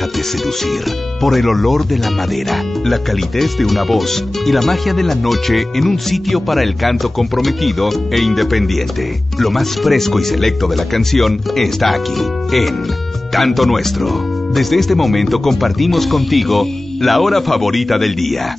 Déjate seducir por el olor de la madera, la calidez de una voz y la magia de la noche en un sitio para el canto comprometido e independiente. Lo más fresco y selecto de la canción está aquí, en Canto Nuestro. Desde este momento compartimos contigo la hora favorita del día.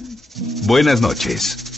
Buenas noches.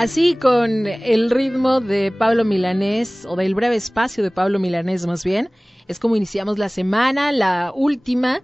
Así con el ritmo de Pablo Milanés, o del breve espacio de Pablo Milanés más bien, es como iniciamos la semana, la última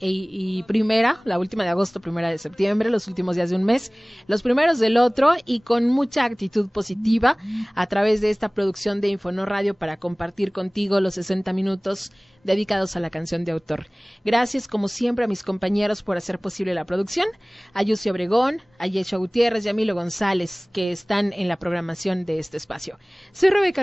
y, primera, la última de agosto, primera de septiembre, los últimos días de un mes, los primeros del otro y con mucha actitud positiva a través de esta producción de Infono Radio para compartir contigo los 60 minutos dedicados a la canción de autor. Gracias, como siempre, a mis compañeros por hacer posible la producción, a Obregón, a Yesha Gutiérrez y a Milo González, que están en la programación de este espacio. Soy Rebeca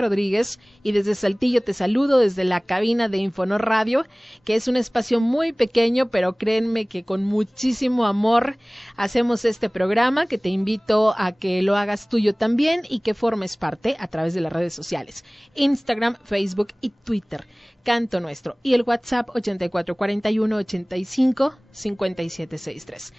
Rodríguez y desde Saltillo te saludo desde la cabina de Infonor Radio, que es un espacio muy pequeño, pero créenme que con muchísimo amor hacemos este programa, que te invito a que lo hagas tuyo también y que formes parte a través de las redes sociales, Instagram, Facebook y Twitter. Canto Nuestro y el WhatsApp 8441 85 5763.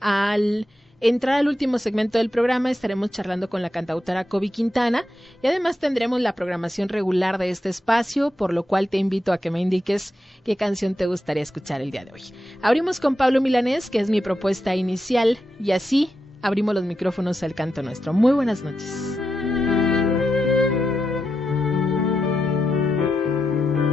Al entrar al último segmento del programa estaremos charlando con la cantautora Kobe Quintana y además tendremos la programación regular de este espacio, por lo cual te invito a que me indiques qué canción te gustaría escuchar el día de hoy. Abrimos con Pablo Milanés, que es mi propuesta inicial, y así abrimos los micrófonos al canto nuestro. Muy buenas noches.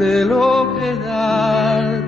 de lo que da.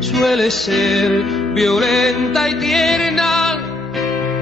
Suele ser violenta y tierna,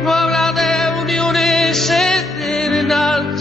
no habla de uniones eternas,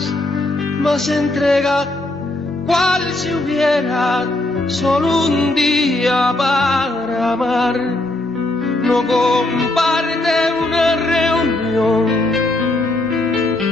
más entrega cual si hubiera solo un día para amar. No comparte una reunión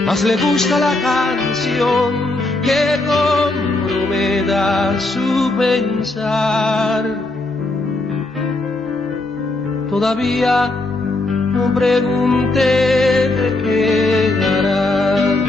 más le gusta la canción que comprometa su pensar. Todavía no pregunté de qué harás.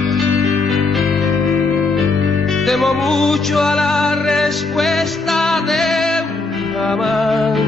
Temo mucho a la respuesta de un jamás.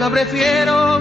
La prefiero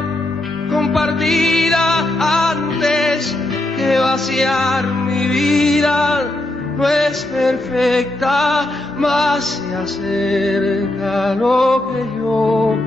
compartida antes que vaciar mi vida. No es perfecta, más se acerca lo que yo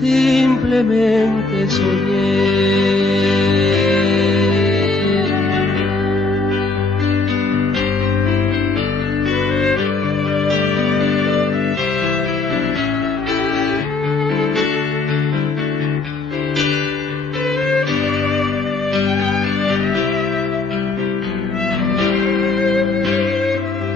simplemente soñé.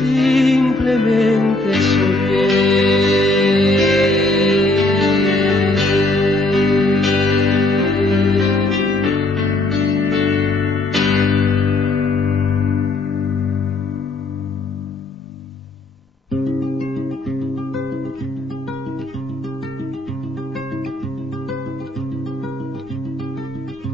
simplemente.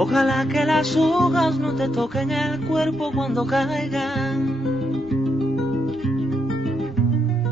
Ojalá que las hojas no te toquen el cuerpo cuando caigan,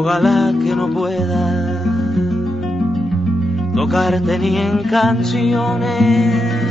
Ojalá que no pueda tocarte ni en canciones.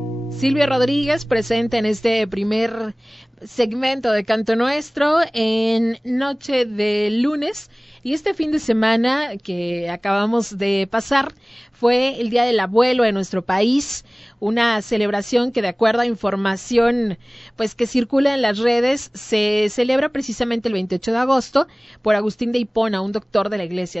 Silvia Rodríguez presente en este primer segmento de Canto Nuestro en noche de lunes Y este fin de semana que acabamos de pasar fue el Día del Abuelo en nuestro país, una celebración que de acuerdo a información pues que circula en las redes se celebra precisamente el 28 de agosto por Agustín de Hipona, un doctor de la iglesia.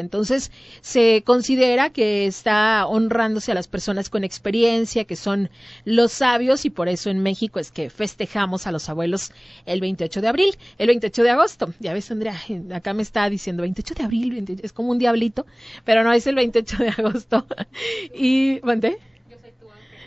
Entonces, se considera que está honrándose a las personas con experiencia, que son los sabios y por eso en México es que festejamos a los abuelos el 28 de abril, el 28 de agosto. Ya ves, Andrea, acá me está diciendo 28 de abril, es como un diablito, pero no es el 28 de agosto. y, ¿mandé?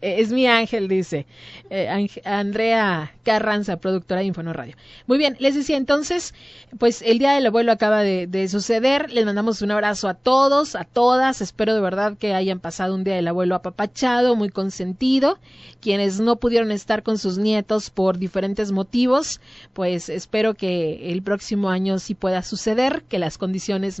Eh, es mi ángel, dice eh, Andrea Carranza, productora de Infono Radio. Muy bien, les decía entonces, pues el Día del Abuelo acaba de, suceder. Les mandamos un abrazo a todos, a todas. Espero de verdad que hayan pasado un Día del Abuelo apapachado, muy consentido. Quienes no pudieron estar con sus nietos por diferentes motivos, pues espero que el próximo año sí pueda suceder, que las condiciones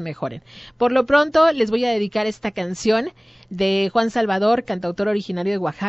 mejoren. Por lo pronto, les voy a dedicar esta canción de Juan Salvador, cantautor originario de Oaxaca,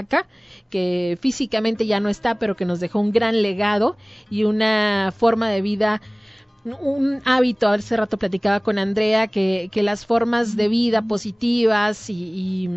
que físicamente ya no está, pero que nos dejó un gran legado y una forma de vida un hábito, hace rato platicaba con Andrea, que, que las formas de vida positivas y,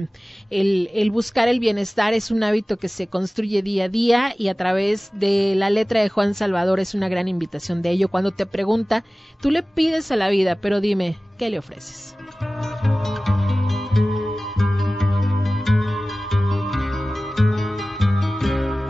el, el, buscar el bienestar es un hábito que se construye día a día y a través de la letra de Juan Salvador es una gran invitación de ello. Cuando te pregunta, tú le pides a la vida, pero dime, ¿qué le ofreces?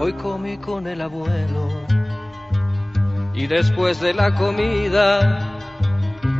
Hoy comí con el abuelo y después de la comida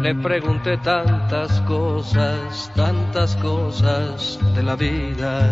le pregunté tantas cosas, tantas cosas de la vida.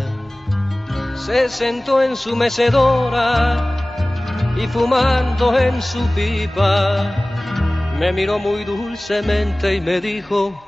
Se sentó en su mecedora y fumando en su pipa me miró muy dulcemente y me dijo,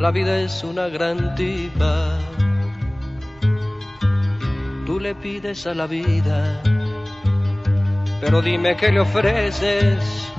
la vida es una gran tipa. Tú le pides a la vida pero dime qué le ofreces.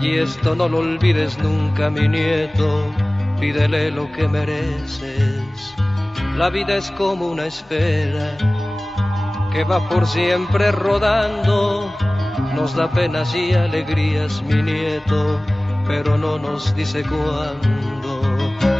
Y esto no lo olvides nunca, mi nieto, pídele lo que mereces. La vida es como una esfera que va por siempre rodando, nos da penas y alegrías, mi nieto, pero no nos dice cuándo.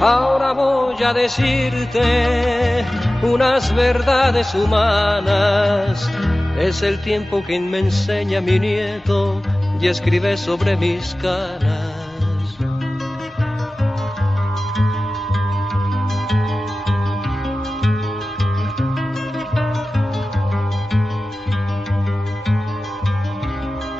Ahora voy a decirte unas verdades humanas es el tiempo que me enseña mi nieto y escribe sobre mis caras.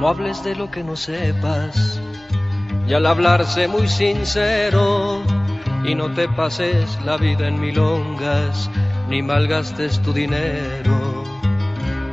No hables de lo que no sepas y al hablarse muy sincero y no te pases la vida en milongas ni malgastes tu dinero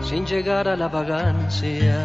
sin llegar a la vagancia.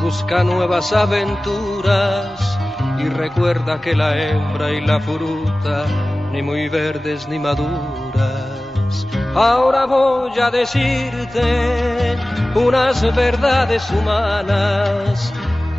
Busca nuevas aventuras y recuerda que la hembra y la fruta ni muy verdes ni maduras. Ahora voy a decirte unas verdades humanas.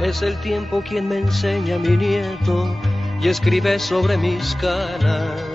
Es el tiempo quien me enseña mi nieto y escribe sobre mis canas.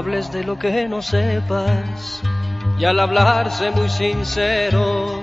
Hables de lo que no sepas y al hablarse muy sincero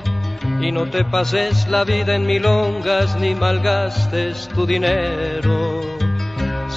y no te pases la vida en milongas ni malgastes tu dinero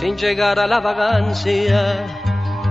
sin llegar a la vagancia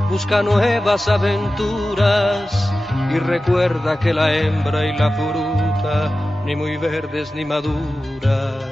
busca nuevas aventuras y recuerda que la hembra y la fruta ni muy verdes ni maduras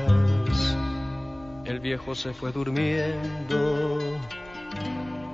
el viejo se fue durmiendo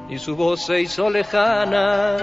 y su voz se hizo lejana.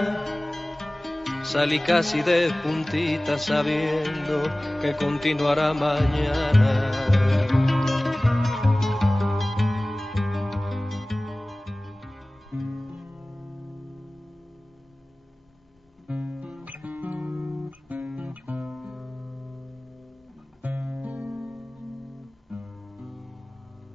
Salí casi de puntita sabiendo que continuará mañana.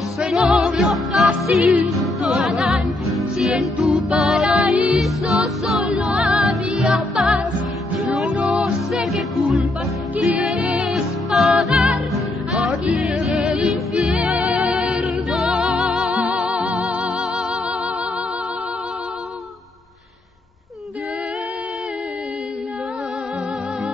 Jacinto Zenobio, Jacinto Adán, si en tu paraíso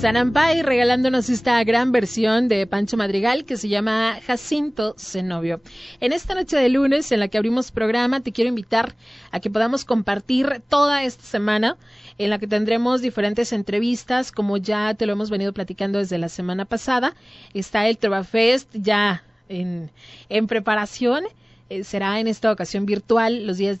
Sanampay regalándonos esta gran versión de Pancho Madrigal que se llama Jacinto Zenobio. En esta noche de lunes en la que abrimos programa te quiero invitar a que podamos compartir toda esta semana en la que tendremos diferentes entrevistas como ya te lo hemos venido platicando desde la semana pasada. Está el Trova Fest ya en, en preparación. Eh, será en esta ocasión virtual los días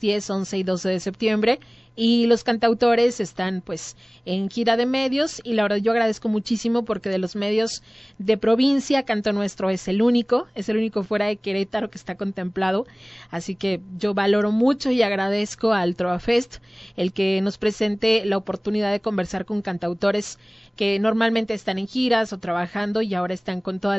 10, 11 y 12 de septiembre y los cantautores están pues en gira de medios y la verdad yo agradezco muchísimo porque de los medios de provincia Canto Nuestro es el único, es el único fuera de Querétaro que está contemplado, así que yo valoro mucho y agradezco al Trova Fest el que nos presente la oportunidad de conversar con cantautores que normalmente están en giras o trabajando y ahora están con toda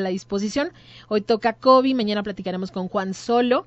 la disposición. Hoy toca Kobe, mañana platicaremos con Juan Solo.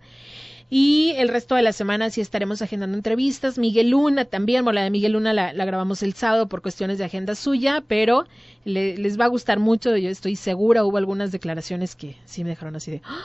Y el resto de la semana sí estaremos agendando entrevistas. Miguel Luna también, bueno, la de Miguel Luna la, grabamos el sábado por cuestiones de agenda suya, pero le, les va a gustar mucho, yo estoy segura. Hubo algunas declaraciones que sí me dejaron así de, ¡Ah!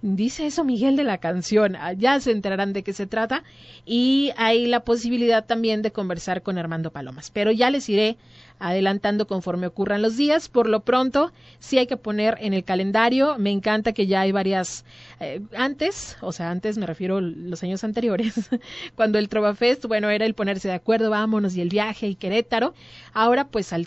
dice eso Miguel de la canción, Ah, ya se enterarán de qué se trata. Y hay la posibilidad también de conversar con Armando Palomas, pero ya les iré adelantando conforme ocurran los días. Por lo pronto, sí hay que poner en el calendario. Me encanta que ya hay varias eh, antes, o sea, antes me refiero los años anteriores, cuando el Trova Fest, bueno, era el ponerse de acuerdo, vámonos y el viaje y Querétaro. Ahora, pues al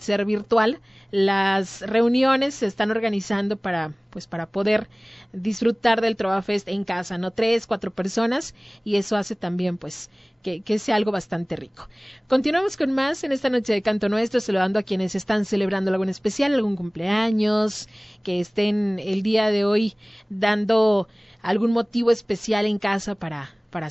ser virtual, las reuniones se están organizando para pues para poder disfrutar del Trova Fest en casa, no tres, cuatro personas y eso hace también pues que, que, sea algo bastante rico. Continuamos con más en esta noche de Canto Nuestro, saludando a quienes están celebrando algo especial, algún cumpleaños, que estén el día de hoy dando algún motivo especial en casa para para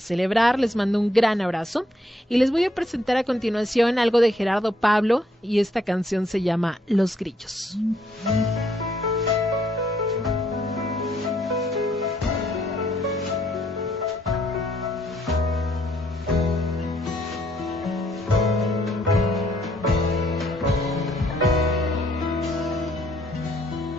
celebrar. Les mando un gran abrazo y les voy a presentar a continuación algo de Gerardo Pablo y esta canción se llama Los Grillos.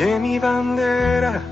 Cambié mi bandera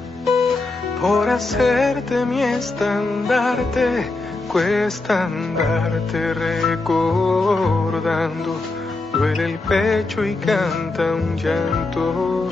por hacerte mi estandarte, cuesta andarte recordando, duele el pecho y canta un llanto.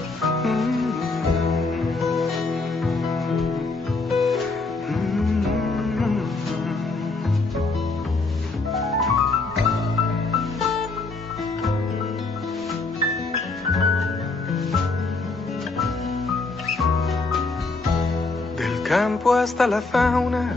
Campo hasta la fauna,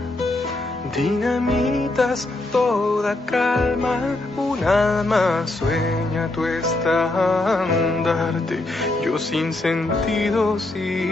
dinamitas toda calma, un alma sueña tu estandarte, yo sin sentido sí,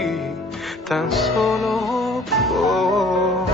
tan solo por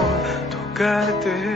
tocarte.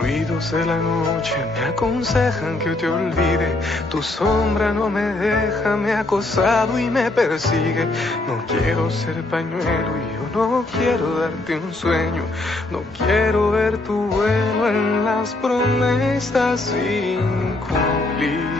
Ruidos de la noche me aconsejan que te olvide. Tu sombra no me deja, me ha acosado y me persigue. No quiero ser pañuelo y yo no quiero darte un sueño. No quiero ver tu vuelo en las promesas sin cumplir.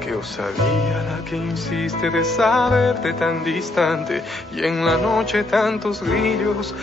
Qué osadía la que insiste de saberte tan distante y en la noche tantos grillos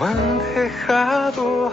no han dejado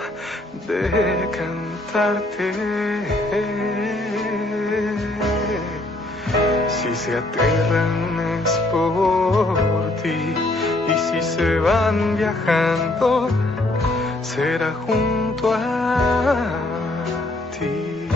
de cantarte. Si se aterran es por ti y si se van viajando será junto a ti.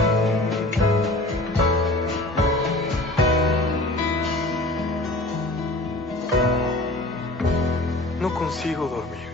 No consigo dormir.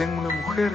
Tengo una mujer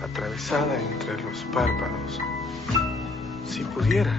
atravesada entre los párpados. Si pudiera,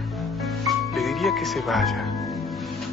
le diría que se vaya,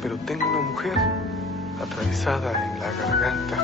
pero tengo una mujer atravesada en la garganta.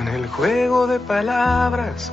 En el juego de palabras,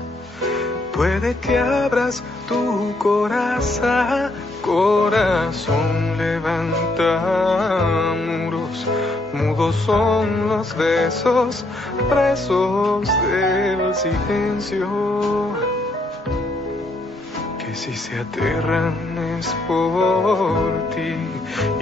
puede que abras tu corazón, corazón levanta muros, mudos son los besos, presos del silencio. Que si se aterran es por ti,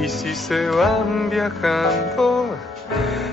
y si se van viajando,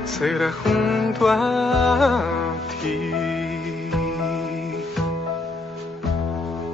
será junto a ti.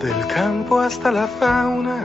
Del campo hasta la fauna,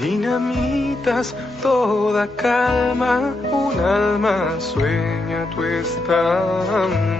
dinamitas toda calma, un alma sueña tu estandarte.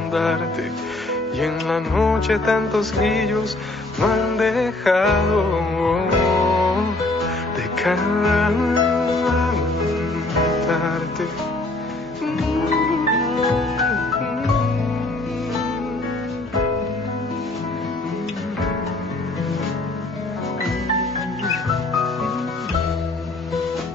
Y en la noche tantos grillos no han dejado de cantarte.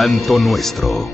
Canto Nuestro.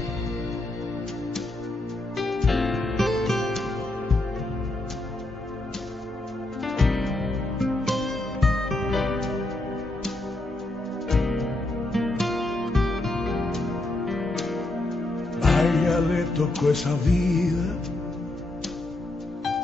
Tocó esa vida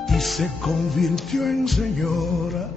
y se convirtió en señora.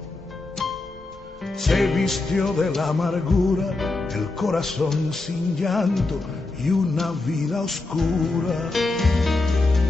Se vistió de la amargura, el corazón sin llanto y una vida oscura.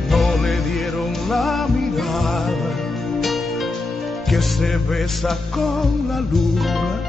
No le dieron la mirada que se besa con la luna.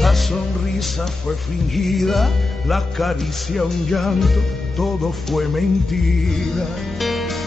La sonrisa fue fingida, la caricia, un llanto, todo fue mentira.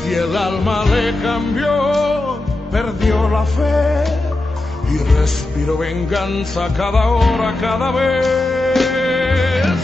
Y el alma le cambió, perdió la fe y respiró venganza cada hora, cada vez.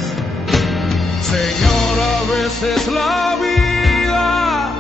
Señor, a veces la vida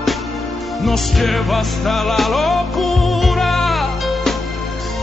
nos lleva hasta la locura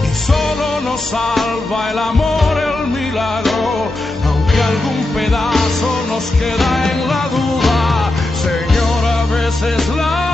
y solo nos salva el amor, el milagro, aunque algún pedazo nos queda en la duda. Señor, a veces la vida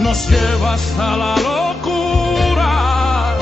nos lleva hasta la locura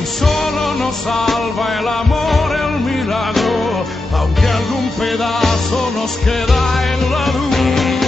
y solo nos salva el amor, el milagro, aunque algún pedazo nos queda en la duda.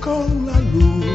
Con la luna.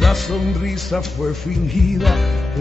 La sonrisa fue fingida,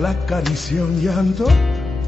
la caricia un llanto,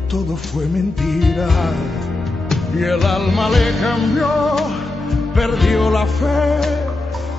todo fue mentira. Y el alma le cambió, perdió la fe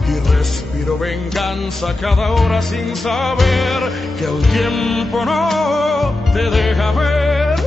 y respiró venganza cada hora sin saber que el tiempo no te deja ver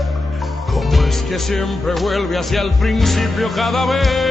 cómo es que siempre vuelve hacia el principio cada vez.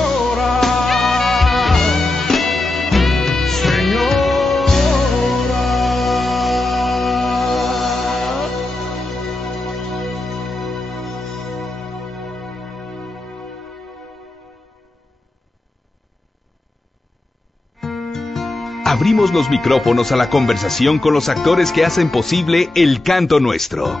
Los micrófonos a la conversación con los actores que hacen posible el canto nuestro.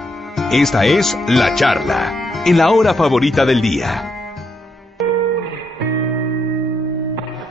Esta es La Charla, en la hora favorita del día.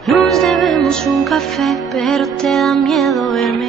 Nos debemos un café, pero te da miedo verme.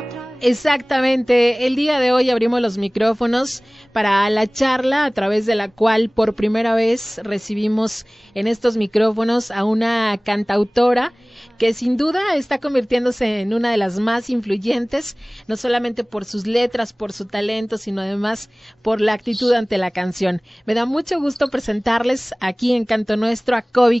Exactamente, el día de hoy abrimos los micrófonos para la charla a través de la cual por primera vez recibimos en estos micrófonos a una cantautora que sin duda está convirtiéndose en una de las más influyentes, no solamente por sus letras, por su talento, sino además por la actitud ante la canción. Me da mucho gusto presentarles aquí en Canto Nuestro a Kobe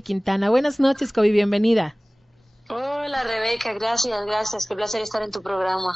Quintana. Buenas noches, Kobe, bienvenida. Hola Rebeca, gracias, gracias, qué placer estar en tu programa.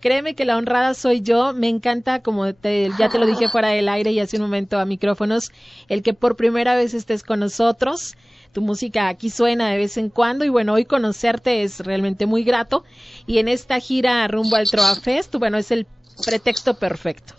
Créeme que la honrada soy yo. Me encanta, como te, ya te lo dije fuera del aire y hace un momento a micrófonos, el que por primera vez estés con nosotros. Tu música aquí suena de vez en cuando y bueno, hoy conocerte es realmente muy grato. Y en esta gira rumbo al Trova Fest, bueno, es el pretexto perfecto.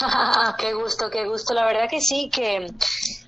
qué gusto, qué gusto. La verdad que sí, que,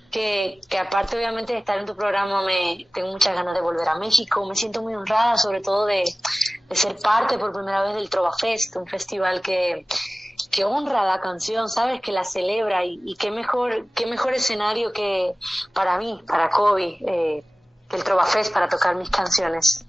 que, que aparte obviamente de estar en tu programa, me tengo muchas ganas de volver a México. Me siento muy honrada, sobre todo de, ser parte por primera vez del Trova Fest, un festival que, que honra la canción, sabes, que la celebra y, qué mejor, qué mejor escenario que para mí, para Kobe, eh, que el Trova Fest para tocar mis canciones.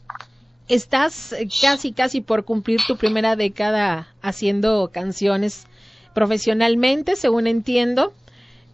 Estás eh, casi, casi por cumplir tu primera década haciendo canciones profesionalmente, según entiendo.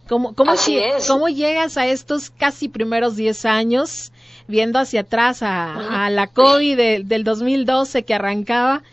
¿Cómo, cómo, es. llegas a estos casi primeros 10 años viendo hacia atrás a, a la COVID de- del 2012 que arrancaba?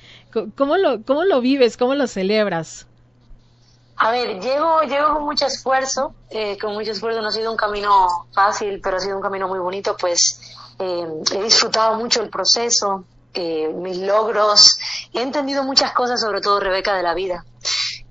¿Cómo lo, ¿Cómo lo vives? ¿Cómo lo celebras? A ver, llego, llego con mucho esfuerzo, eh, con mucho esfuerzo, no ha sido un camino fácil, pero ha sido un camino muy bonito, pues eh, he disfrutado mucho el proceso, eh, mis logros, he entendido muchas cosas, sobre todo Rebeca, de la vida.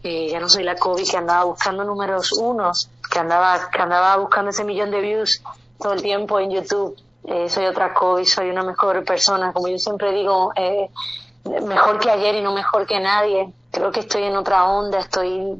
Ya no soy la Kobe que andaba buscando números unos, que andaba, que andaba buscando ese millón de views todo el tiempo en YouTube. Eh, soy otra Kobe, soy una mejor persona, como yo siempre digo, eh, mejor que ayer y no mejor que nadie. Creo que estoy en otra onda, estoy,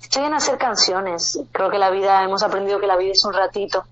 estoy en hacer canciones. Creo que la vida, hemos aprendido que la vida es un ratito.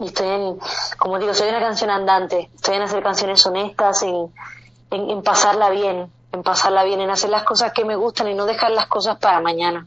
Y estoy en, como digo, soy una canción andante. Estoy en hacer canciones honestas, en, en pasarla bien, en pasarla bien, en hacer las cosas que me gustan y no dejar las cosas para mañana.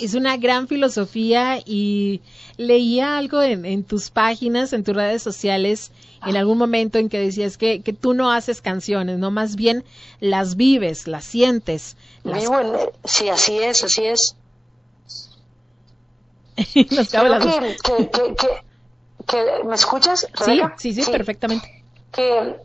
Es una gran filosofía y leía algo en, en, tus páginas, en tus redes sociales, en algún momento en que decías que, que tú no haces canciones, no más bien las vives, las sientes. Las... Vivo en, sí, así es, así es. Nos Creo que, que, que, que, que- ¿Me escuchas, Rebeca? Sí, sí, sí, perfectamente. que,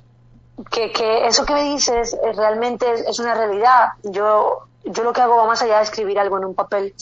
que, que eso que me dices eh, realmente es, es una realidad. Yo, yo lo que hago va más allá de escribir algo en un papel.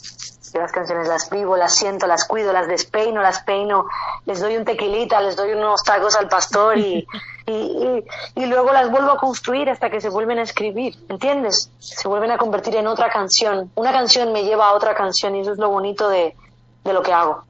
Yo las canciones las vivo, las siento, las cuido, las despeino, las peino, les doy un tequilita, les doy unos tacos al pastor y, y, y, y luego las vuelvo a construir hasta que se vuelven a escribir, ¿entiendes? Se vuelven a convertir en otra canción. Una canción me lleva a otra canción y eso es lo bonito de, de lo que hago.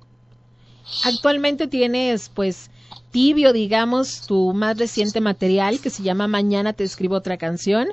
Actualmente tienes, pues, tibio, digamos, tu más reciente material que se llama Mañana te escribo otra canción.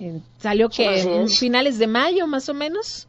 Eh, salió que en finales de mayo, más o menos.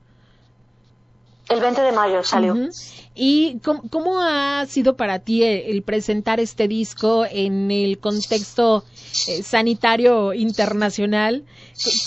El 20 de mayo salió. Ujú. ¿Y cómo, cómo ha sido para ti el, el presentar este disco en el contexto eh, sanitario internacional?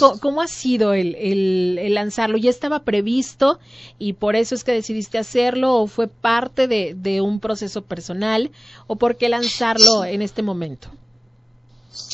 ¿Cómo, cómo ha sido el, el- el lanzarlo? ¿Ya estaba previsto y por eso es que decidiste hacerlo o fue parte de, de un proceso personal o por qué lanzarlo en este momento?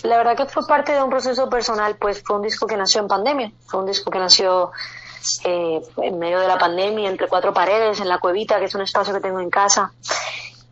La verdad que fue parte de un proceso personal, pues fue un disco que nació en pandemia, fue un disco que nació eh, en medio de la pandemia, entre cuatro paredes, en la cuevita, que es un espacio que tengo en casa.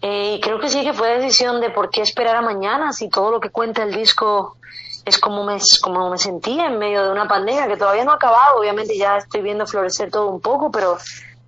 Eh, y creo que sí que fue decisión de por qué esperar a mañana si todo lo que cuenta el disco es como me, como me sentía en medio de una pandemia que todavía no ha acabado, obviamente ya estoy viendo florecer todo un poco, pero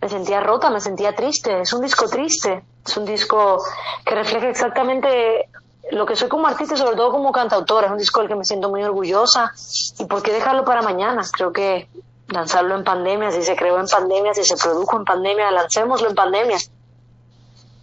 me sentía rota, me sentía triste, es un disco triste, es un disco que refleja exactamente lo que soy como artista sobre todo como cantautora, es un disco del que me siento muy orgullosa. Y por qué dejarlo para mañana, creo que lanzarlo en pandemia, si se creó en pandemia, si se produjo en pandemia, lancémoslo en pandemia,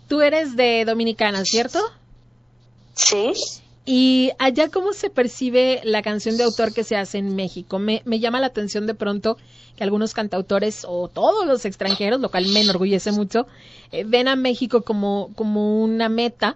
Tú eres de Dominicana, ¿cierto? ¿sí? ¿Y allá cómo se percibe la canción de autor que se hace en México? Me, me llama la atención de pronto que algunos cantautores o todos los extranjeros, lo cual me enorgullece mucho, eh, ven a México como, como una meta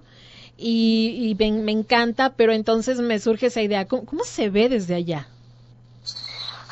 y, y ven- me encanta, pero entonces me surge esa idea, ¿cómo, cómo se ve desde allá?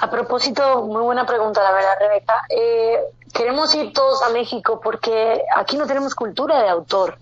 A propósito, muy buena pregunta, la verdad, Rebeca. Eh, queremos ir todos a México porque aquí no tenemos cultura de autor.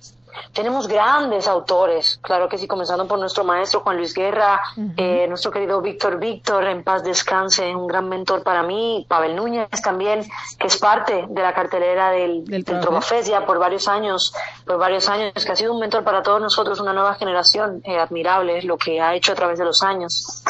Tenemos grandes autores, claro que sí, comenzando por nuestro maestro Juan Luis Guerra, eh, nuestro querido Víctor Víctor, en paz descanse, un gran mentor para mí, Pavel Núñez también, que es parte de la cartelera del, Del del, ya por varios años, por varios años, que ha sido un mentor para todos nosotros, una nueva generación, eh, admirable lo que ha hecho a través de los años.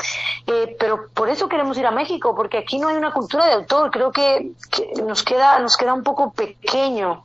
Eh, pero por eso queremos ir a México, porque aquí no hay una cultura de autor. Creo que, que nos queda nos queda un poco pequeño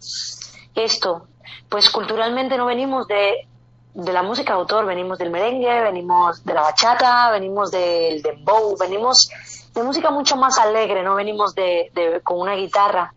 esto. Pues culturalmente no venimos de, de la música de autor, venimos del merengue, venimos de la bachata, venimos del dembow, venimos de música mucho más alegre, no venimos de, de con una guitarra.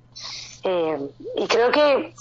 Eh, y creo que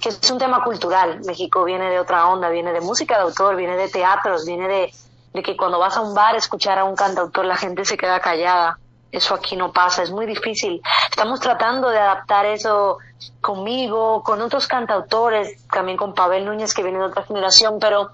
que es un tema cultural. México viene de otra onda, viene de música de autor, viene de teatros, viene de, de que cuando vas a un bar a escuchar a un cantautor la gente se queda callada. Eso aquí no pasa, es muy difícil. Estamos tratando de adaptar eso conmigo, con otros cantautores, también con Pavel Núñez que viene de otra generación, pero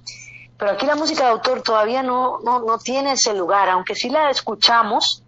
pero aquí la música de autor todavía no, no, no tiene ese lugar, aunque sí la escuchamos,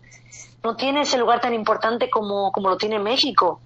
no tiene ese lugar tan importante como, como lo tiene México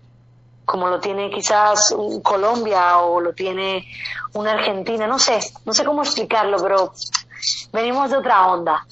como lo tiene quizás Colombia o lo tiene una Argentina, no sé, no sé cómo explicarlo, pero venimos de otra onda.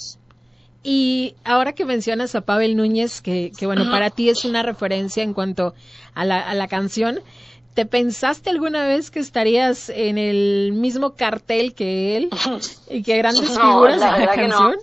Y ahora que mencionas a Pavel Núñez, que, que bueno, para ti es una referencia en cuanto a la, a la canción, ¿te pensaste alguna vez que estarías en el mismo cartel que él y que grandes No, figuras la de la verdad que no. canción?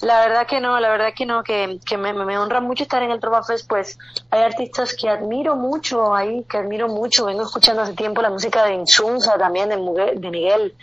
La verdad que no, la verdad que no, que, que me, me honra mucho estar en el Trova Fest, pues hay artistas que admiro mucho ahí, que admiro mucho, vengo escuchando hace tiempo la música de Insunza también, de, de Miguel,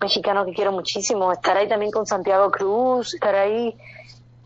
mexicano que quiero muchísimo, estar ahí también con Santiago Cruz, estar ahí,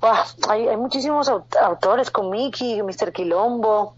¡buah! hay, hay muchísimos aut- autores, con Miki, Mr. Quilombo,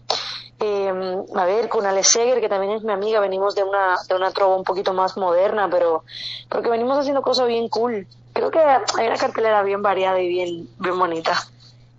eh, a ver, con Ale Seger, que también es mi amiga, venimos de una, de una trova un poquito más moderna, pero porque venimos haciendo cosas bien cool. Creo que hay una cartelera bien variada y bien, bien bonita.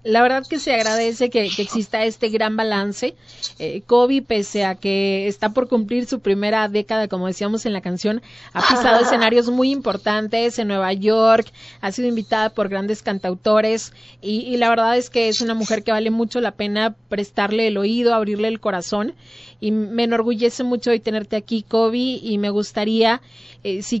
La verdad que se agradece que, que exista este gran balance. Eh, Kobe, pese a que está por cumplir su primera década, como decíamos en la canción, ha pisado escenarios muy importantes en Nueva York, ha sido invitada por grandes cantautores y, y la verdad es que es una mujer que vale mucho la pena prestarle el oído, abrirle el corazón y me enorgullece mucho hoy tenerte aquí, Kobe, y me gustaría, eh, si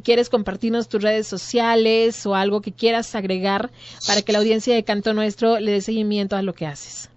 quieres compartirnos tus redes sociales o algo que quieras agregar para que la audiencia de Canto Nuestro le dé seguimiento a lo que haces.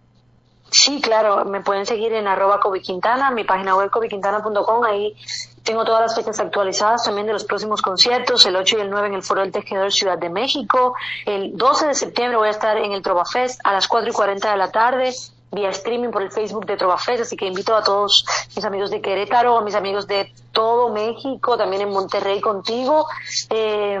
Sí, claro, me pueden seguir en arroba Kobe Quintana, mi página web cobequintana.com, ahí tengo todas las fechas actualizadas también de los próximos conciertos, el 8 y el 9 en el Foro del Tejedor Ciudad de México, el 12 de septiembre voy a estar en el Trova Fest a las 4 y 40 de la tarde, vía streaming por el Facebook de Trova Fest, así que invito a todos mis amigos de Querétaro, a mis amigos de todo México, también en Monterrey contigo, eh,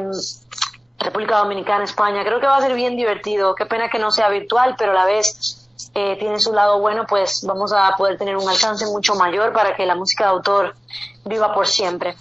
República Dominicana, España. Creo que va a ser bien divertido. Qué pena que no sea virtual, pero a la vez eh, tiene su lado bueno, pues vamos a poder tener un alcance mucho mayor para que la música de autor viva por siempre.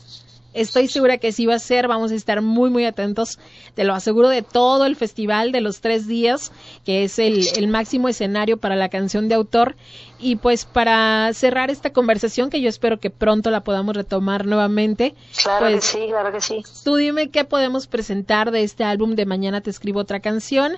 Estoy segura que sí va a ser, vamos a estar muy, muy atentos, te lo aseguro, de todo el festival de los tres días, que es el, el máximo escenario para la canción de autor. Y pues para cerrar esta conversación, que yo espero que pronto la podamos retomar nuevamente. Claro pues, que sí, claro que sí. Tú dime qué podemos presentar de este álbum de Mañana te escribo otra canción,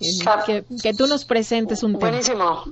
eh, Claro. que, que tú nos presentes un tema. Buenísimo.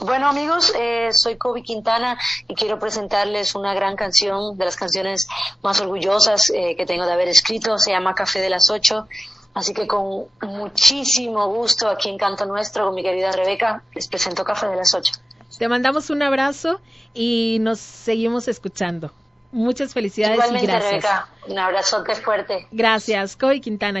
Bueno amigos, eh, soy Kobe Quintana y quiero presentarles una gran canción de las canciones más orgullosas eh, que tengo de haber escrito. Se llama Café de las Ocho. Así que con muchísimo gusto aquí en Canto Nuestro con mi querida Rebeca les presento Café de las Ocho. Te mandamos un abrazo y nos seguimos escuchando. Muchas felicidades Igualmente y gracias. Rebeca, un abrazote fuerte. Gracias, Coy Quintana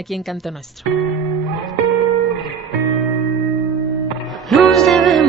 aquí en Canto Nuestro.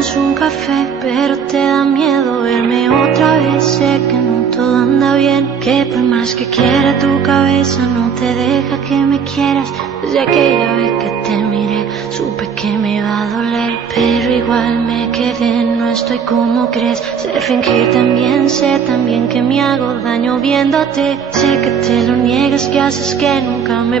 Un café, pero te da miedo verme otra vez. Sé que no todo anda bien, que por más que quiera tu cabeza no te deja que me quieras. Desde aquella vez que te miré, supe me iba a doler, pero igual me quedé. No estoy como crees, sé fingir también, sé también que me hago daño viéndote. Sé que te lo niegas, que haces que nunca me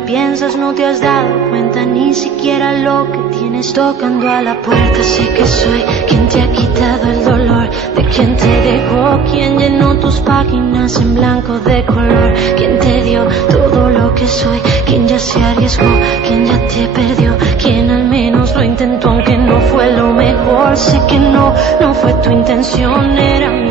piensas, no te has dado cuenta ni siquiera lo que tienes tocando a la puerta. Sé que soy quien te ha quitado el dolor, de quien te dejó, quien llenó tus páginas en blanco de color, quien te dio todo lo que soy, quien ya se arriesgó, quien ya te perdió, quien al menos lo intentó aunque no fue lo mejor. Sé que no, no fue tu intención, era mi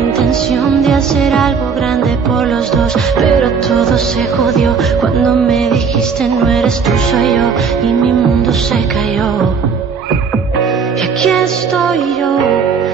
intención de hacer algo grande por los dos, pero todo se jodió cuando me dijiste no eres tú soy yo y mi mundo se cayó. Y aquí estoy yo,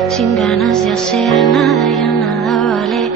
sin ganas de hacer nada, ya nada vale,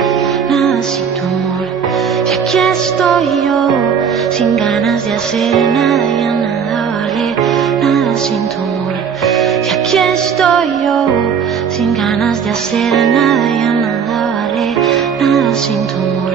nada. Y aquí estoy yo, sin ganas de hacer nada, ya nada vale, nada sin tu amor. Y aquí estoy yo, sin ganas de hacer nada, ya nada vale, nada sin tu amor.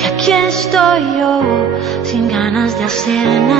Y aquí estoy yo, sin ganas de hacer nada,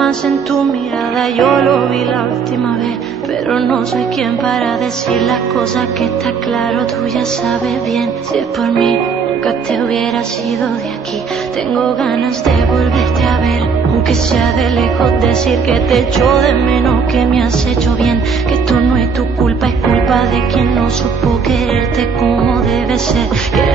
más en tu mirada. Yo lo vi la última vez, pero no soy quien para decir las cosas que está claro. Tú ya sabes bien, si es por mí, nunca te hubieras ido de aquí. Tengo ganas de volverte a ver, aunque sea de lejos decir que te echo de menos, que me has hecho bien, que esto no es tu culpa, es culpa de quien no supo quererte como debe ser, que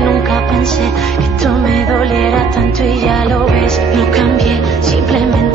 nunca pensé que esto me doliera tanto y ya lo ves, no cambié, simplemente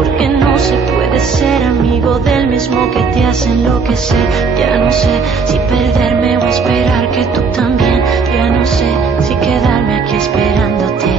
porque no se puede ser amigo del mismo que te hace enloquecer, ya no sé si perderme o esperar que tú también, ya no sé si quedarme aquí esperándote.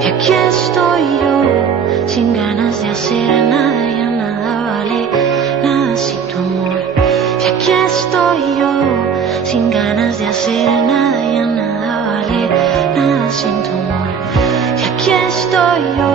Y aquí estoy yo, sin ganas de hacer nada, ya nada vale, nada sin tu amor. Y aquí estoy yo, sin ganas de hacer nada, ya nada vale, nada sin tu amor. Y aquí estoy yo,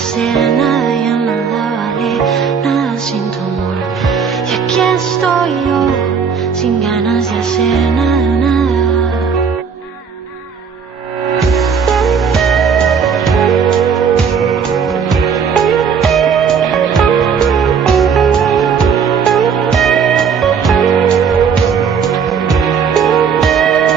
hacer nada, ya nada vale, nada sin tu amor. Y aquí estoy yo, sin ganas de hacer nada.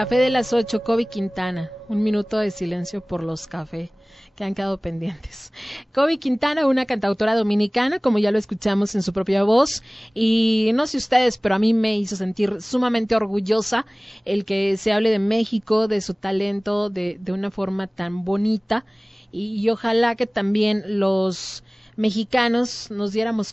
Café de las 8, Kobe Quintana. Un minuto de silencio por los café que han quedado pendientes. Kobe Quintana, una cantautora dominicana, como ya lo escuchamos en su propia voz, y no sé ustedes, pero a mí me hizo sentir sumamente orgullosa el que se hable de México, de su talento, de, de una forma tan bonita, y ojalá que también los mexicanos nos diéramos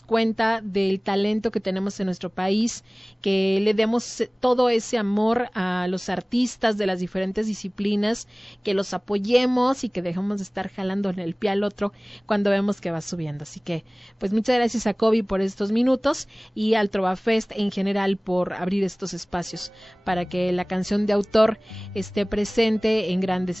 cuenta del talento que tenemos en nuestro país, que le demos todo ese amor a los artistas de las diferentes disciplinas, que los apoyemos y que dejemos de estar jalando en el pie al otro cuando vemos que va subiendo. Así que, pues muchas gracias a Kobe por estos minutos y al Trovafest en general por abrir estos espacios para que la canción de autor esté presente en grandes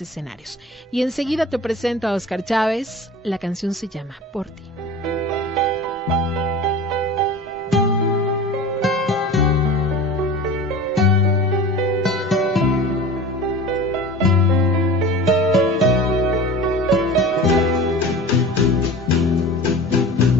escenarios. Y enseguida te presento a Oscar Chávez, la canción se llama Por ti.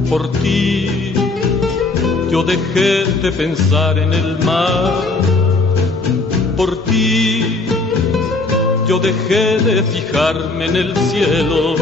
por ti. Yo dejé de pensar en el mar. Por ti. Yo dejé de fijarme en el cielo.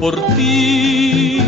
Por ti.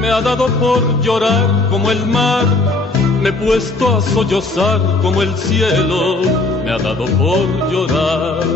Me ha dado por llorar como el mar. Me he puesto a sollozar como el cielo. Me ha dado por llorar.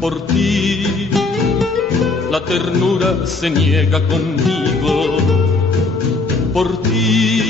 Por ti la ternura se niega conmigo. Por ti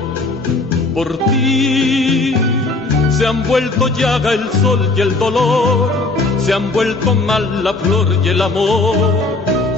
Por ti se han vuelto llaga el sol y el dolor. Se han vuelto mal la flor y el amor.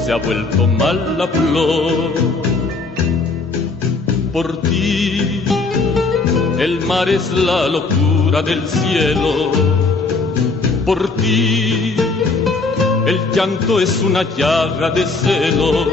Se ha vuelto mal la flor. Por ti el mar es la locura del cielo. Por ti el llanto es una llaga de celos.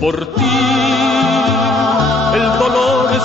Por ti,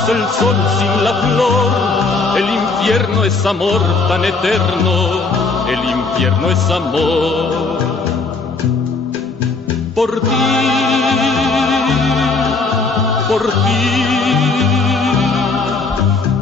es el sol sin la flor. El infierno es amor tan eterno. El infierno es amor. Por ti, por ti,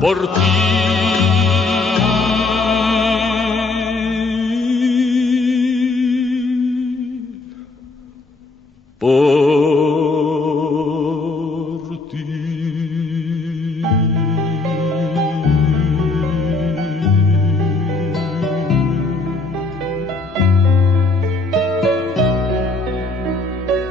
por ti.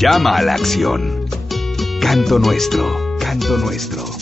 Llama a la acción. Canto nuestro, canto nuestro.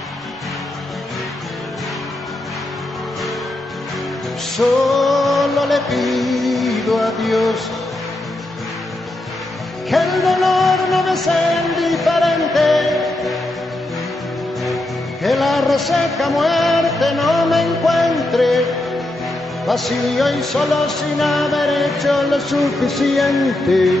Suficiente.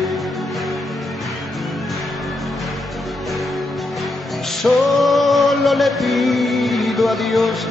Solo le pido a Dios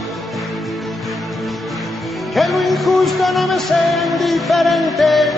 que lo injusto no me sea indiferente,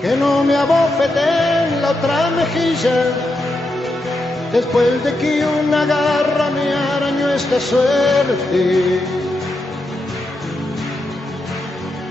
que no me abofete en la otra mejilla, después de que una garra me arañó esta suerte.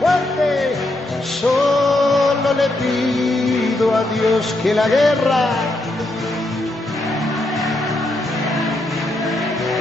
Fuerte, Solo le pido a Dios que la guerra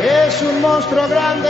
es un monstruo grande.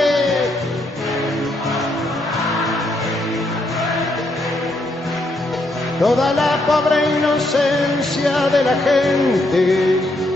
Toda la pobre inocencia de la gente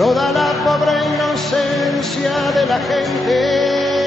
Toda la pobre inocencia de la gente.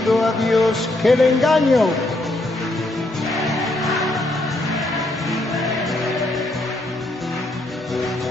Pido a Dios que le engaño.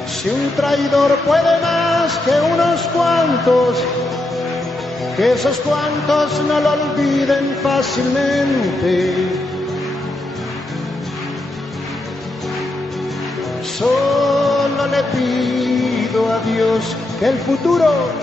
Si un traidor puede más que unos cuantos, que esos cuantos no lo olviden fácilmente. Solo le pido a Dios que el futuro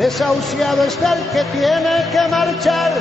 desahuciado está el que tiene que marchar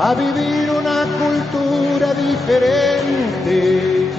a vivir una cultura diferente.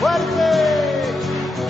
Fuerte,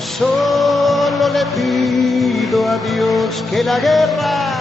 solo le pido a Dios que la guerra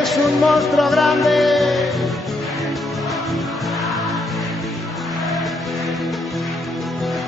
es un monstruo grande.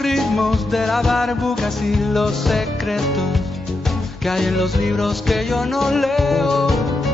Ritmos de la barbucas y los secretos que hay en los libros que yo no leo.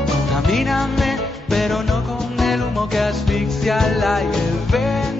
Contamíname, pero no con el humo que asfixia al aire. Ven,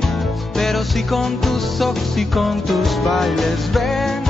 pero sí con tus ojos y con tus bailes. Ven,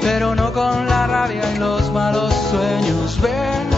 pero no con la rabia y los malos sueños. Ven,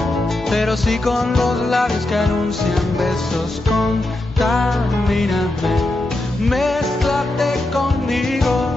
pero sí con los labios que anuncian besos. Contamíname, mézclate conmigo,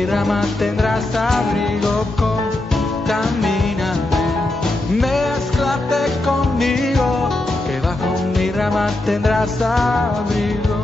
mi rama tendrás abrigo. Contamíname, mézclate conmigo, que bajo mi rama tendrás abrigo.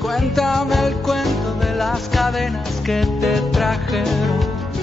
Cuéntame el cuento de las cadenas que te trajeron,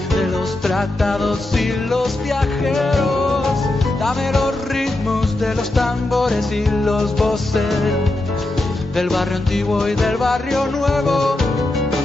de los tratados y los viajeros. Dame los ritmos de los tambores y los voceros, del barrio antiguo y del barrio nuevo.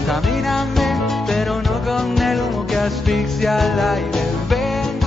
Contamíname, pero no con el humo que asfixia al aire. Ven,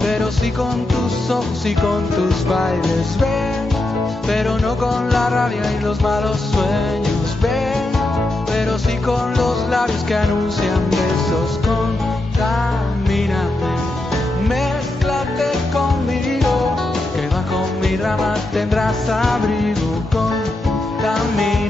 pero sí con tus ojos y con tus bailes. Ven, pero no con la rabia y los malos sueños. Ven, pero sí con los labios que anuncian besos. Contamíname, mézclate conmigo, que bajo mi rama tendrás abrigo. Contamíname,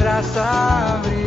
tendrás abrigo. al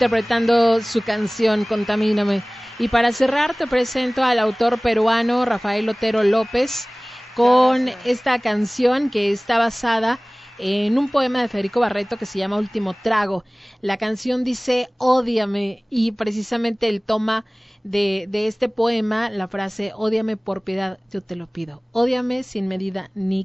interpretando su canción Contamíname. Y para cerrar te presento al autor peruano Rafael Otero López con esta canción que está basada en un poema de Federico Barreto que se llama Último Trago. La canción dice Ódiame y precisamente él toma de, este poema la frase Ódiame por piedad, yo te lo pido. Ódiame sin medida ni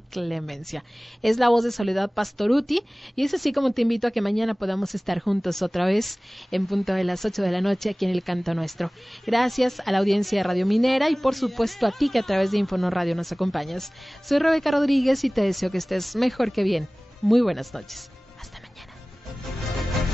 clemencia. Es la voz de Soledad Pastoruti y es así como te invito a que mañana podamos estar juntos otra vez en punto de las 8 de la noche aquí en el Canto Nuestro. Gracias a la audiencia de Radio Minera y por supuesto a ti que a través de Infonor Radio nos acompañas. Soy Rebeca Rodríguez y te deseo que estés mejor que bien. Muy buenas noches. Hasta mañana.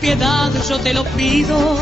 Piedad yo te lo pido.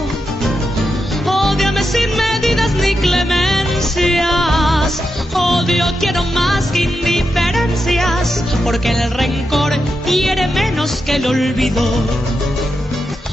Ódiame sin medidas ni clemencias. Odio quiero más que indiferencias. Porque el rencor hiere menos que el olvido.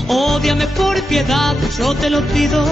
Ódiame por piedad, yo te lo pido.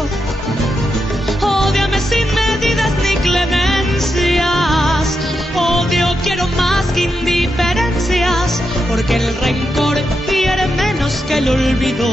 Ódiame sin medidas ni clemencias. Odio quiero más que indiferencias. Porque el rencor hiere menos que el olvido.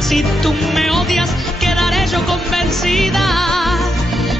Si tú me odias, quedaré yo convencida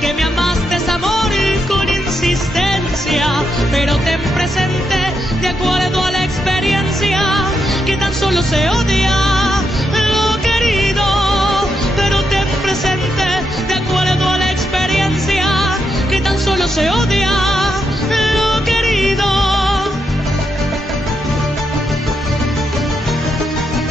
que me amaste amor con insistencia, pero ten presente, de acuerdo a la experiencia, que tan solo se odia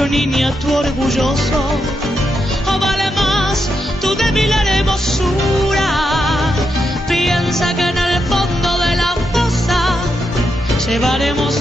yo niña, tu orgulloso? ¿O vale más tu débil hermosura? Piensa que en el fondo de la fosa llevaremos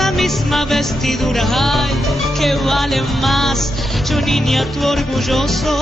la misma vestidura. Ay, ¿qué vale más, yo niña, tu orgulloso?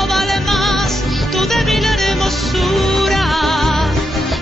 ¿O vale más tu débil hermosura?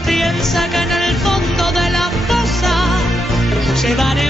Piensa que en el fondo de la fosa llevaremos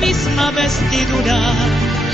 misma vestidura.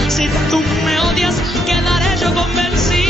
Si tú me odias, quedaré yo convencida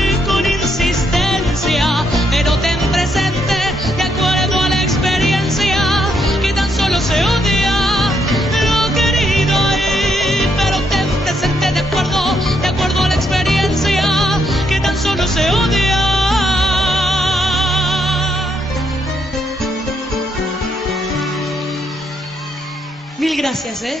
gracias, ¿eh?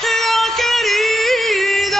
Lo querido.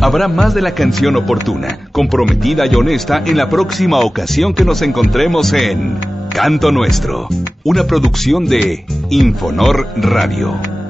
Habrá más de la canción oportuna, comprometida y honesta en la próxima ocasión que nos encontremos en Canto Nuestro, una producción de Infonor Radio.